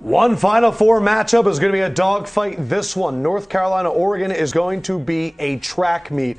One Final Four matchup is going to be a dogfight. This one, North Carolina, Oregon, is going to be a track meet.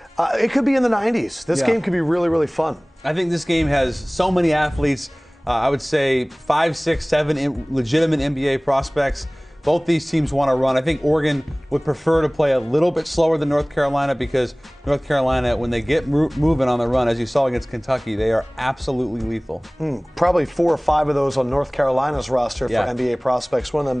Uh, it could be in the 90s. This Yeah. game could be really, really fun. I think this game has so many athletes. Uh, I would say five, six, seven in- legitimate NBA prospects. Both these teams want to run. I think Oregon would prefer to play a little bit slower than North Carolina because North Carolina, when they get mo- moving on the run, as you saw against Kentucky, they are absolutely lethal. Hmm. Probably four or five of those on North Carolina's roster for Yeah. NBA prospects. One of them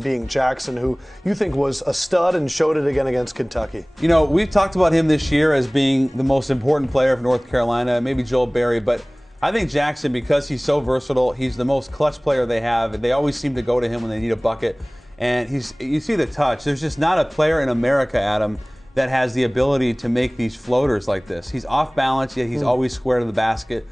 being Jackson, who you think was a stud and showed it again against Kentucky. You know, we've talked about him this year as being the most important player of North Carolina, maybe Joel Berry, but I think Jackson, because he's so versatile, he's the most clutch player they have. They always seem to go to him when they need a bucket. And he's you see the touch. There's just not a player in America, Adam, that has the ability to make these floaters like this. He's off balance, yet he's hmm. always square to the basket.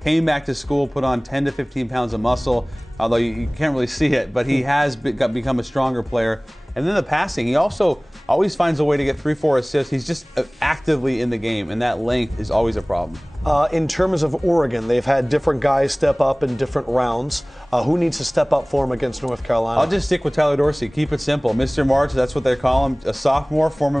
Came back to school, put on 10 to 15 pounds of muscle, although you, you can't really see it, but he hmm. has be, got, become a stronger player. And then the passing, he also always finds a way to get three, four assists. He's just uh, actively in the game, and that length is always a problem. Uh, in terms of Oregon, they've had different guys step up in different rounds. Uh, who needs to step up for them against North Carolina? I'll just stick with Tyler Dorsey. Keep it simple. Mr. March, that's what they call him. A sophomore, former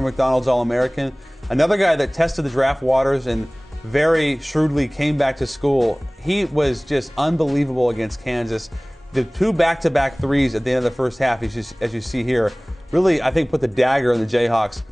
McDonald's All American. Another guy that tested the draft waters and very shrewdly came back to school. He was just unbelievable against Kansas. The two back to back threes at the end of the first half, as you, as you see here, really, I think, put the dagger in the Jayhawks.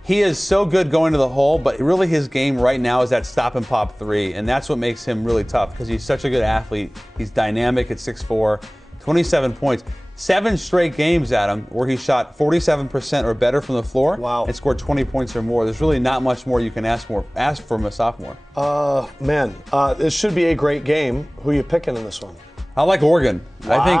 He is so good going to the hole, but really his game right now is that stop and pop three, and that's what makes him really tough because he's such a good athlete. He's dynamic at 6'4, 27 points. Seven straight games, Adam, where he shot 47% or better from the floor Wow. and scored 20 points or more. There's really not much more you can ask for ask from a sophomore. uh, man, uh, this should be a great game. Who are you picking in this one? I like Oregon. I think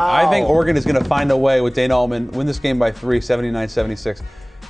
I think Oregon is going to find a way with Dana Altman, win this game by three, 79-76,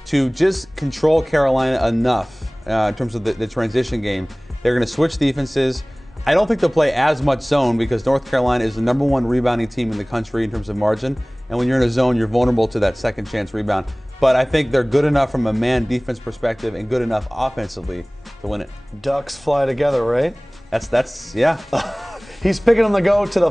to just control Carolina enough uh, in terms of the, the transition game. They're going to switch defenses. I don't think they'll play as much zone because North Carolina is the number one rebounding team in the country in terms of margin. And when you're in a zone, you're vulnerable to that second chance rebound. But I think they're good enough from a man defense perspective and good enough offensively to win it. Ducks fly together, right? That's that's yeah. He's picking them to go to the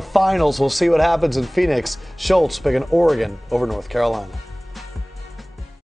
finals. We'll see what happens in Phoenix. Schultz picking Oregon over North Carolina.